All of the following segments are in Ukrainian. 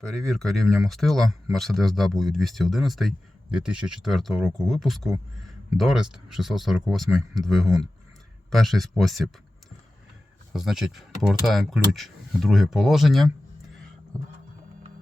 Перевірка рівня мастила Mercedes W211 2004 року випуску Дорест 648 двигун. Перший спосіб. Значить, повертаємо ключ в друге положення.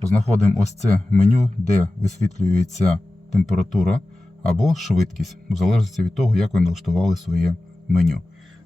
Знаходимо ось це меню, де висвітлюється температура або швидкість, в залежності від того, як ви налаштували своє меню.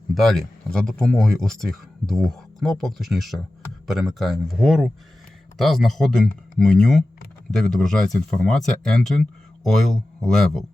Далі, за допомогою ось цих двох кнопок, точніше, перемикаємо вгору та знаходимо меню, де відображається інформація Engine Oil Level.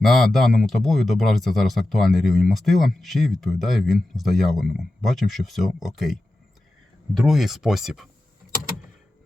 На даному табло відображиться зараз актуальний рівень мастила, чи відповідає він заявленому. Бачимо, що все окей. Другий спосіб.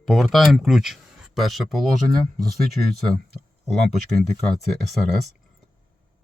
Повертаємо ключ в перше положення, засвічується лампочка індикації SRS.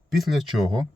Після чого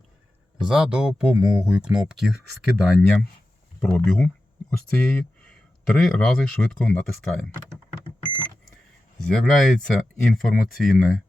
за допомогою кнопки скидання пробігу ось цієї три рази швидко натискаємо. З'являється інформаційне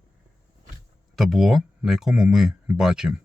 табло, на якому ми бачимо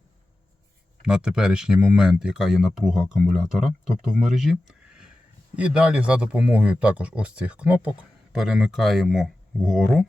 на теперішній момент, яка є напруга акумулятора, тобто в мережі. І далі за допомогою також ось цих кнопок перемикаємо вгору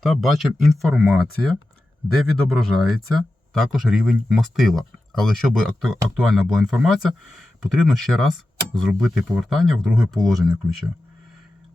та бачимо інформація, де відображається також рівень мастила. Але щоб актуальна була інформація, потрібно ще раз зробити повертання в друге положення ключа.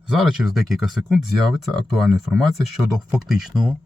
Зараз через декілька секунд з'явиться актуальна інформація щодо фактичного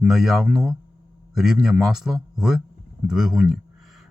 наявного рівня масла в двигуні.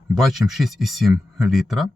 Бачимо 6,7 літра.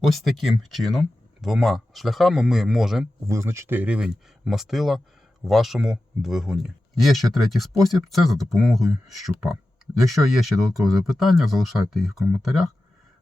Ось таким чином, двома шляхами ми можемо визначити рівень мастила в вашому двигуні. Є ще третій спосіб це за допомогою щупа. Якщо є ще додаткові запитання, залишайте їх в коментарях.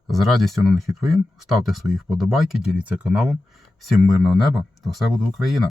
З радістю на них відповім. Ставте свої вподобайки, діліться каналом. Всім мирного неба та все буде Україна!